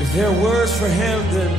If there are words for him, then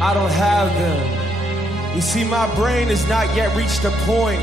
I don't have them. You see, my brain has not yet reached a point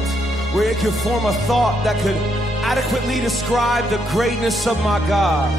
where it can form a thought that could adequately describe the greatness of my God.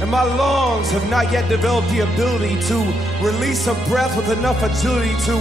And my lungs have not yet developed the ability to release a breath with enough agility to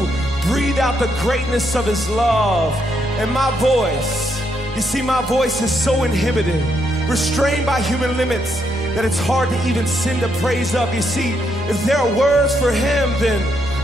breathe out the greatness of His love. And my voice, you see, my voice is so inhibited, restrained by human limits, that it's hard to even send a praise up. You see, if there are words for Him, then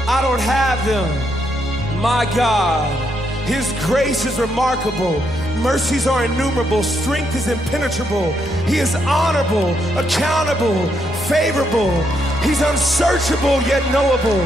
I don't have them. My God, His grace is remarkable. Mercies are innumerable, strength is impenetrable. He is honorable, accountable, favorable. He's unsearchable yet knowable,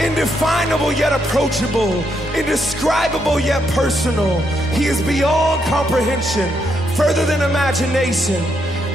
indefinable yet approachable, indescribable yet personal. He is beyond comprehension, further than imagination,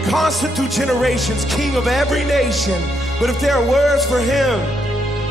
through generations, king of every nation. But if there are words for him,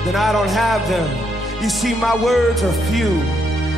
then I don't have them. You see, my words are few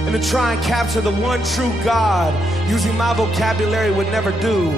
and to try and capture the one true God using my vocabulary would never do.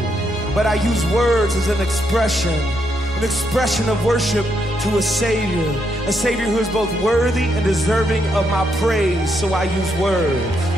But I use words as an expression, an expression of worship to a Savior, a Savior who is both worthy and deserving of my praise. So I use words.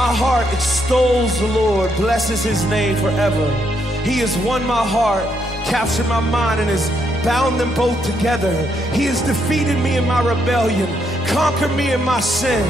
My heart extols the Lord, blesses his name forever. He has won my heart, captured my mind, and has bound them both together. He has defeated me in my rebellion, conquered me in my sin.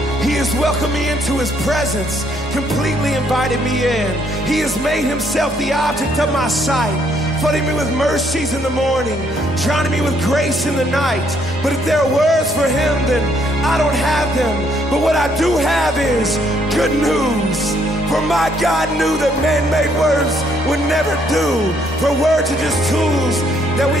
He has welcomed me into his presence, completely invited me in. He has made himself the object of my sight, flooding me with mercies in the morning, drowning me with grace in the night. But if there are words for him, then I don't have them. But what I do have is good news. For my God knew that man-made words would never do. For words are just tools that we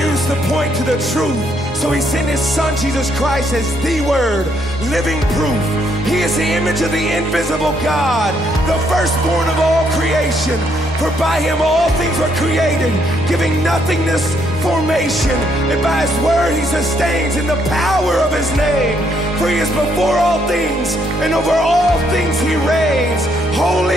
use to point to the truth. So he sent his son Jesus Christ as the word, living proof. He is the image of the invisible God, the firstborn of all creation. For by him all things were created, giving nothingness formation. And by his word he sustains in the power of his name. For he is before all things, and over all things he reigns. Holy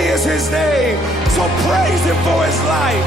is his name. So praise him for his life.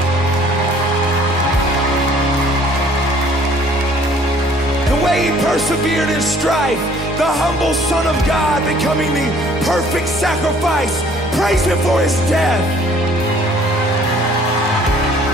the way he persevered in strife, the humble Son of God becoming the perfect sacrifice. Praise him for his death.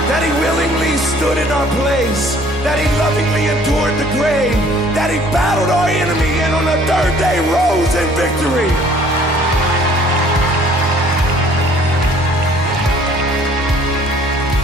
That he willingly stood in our place, that he lovingly endured the grave, that he battled our enemy and on the third day rose in victory.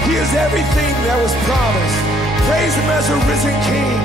He is everything that was promised. Praise him as a risen king.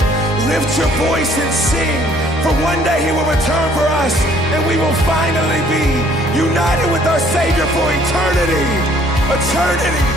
Lift your voice and sing, for one day he will return for us, and we will finally be united with our Savior for eternity. Eternity.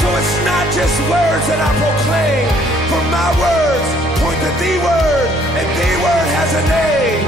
So it's not just words that I proclaim, for my words point to the word, and the word has a name.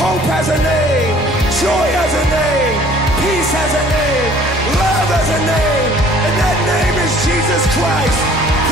Hope has a name. Joy has a name. Peace has a name. Love has a name. And that name is Jesus Christ.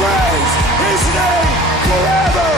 Praise his name forever.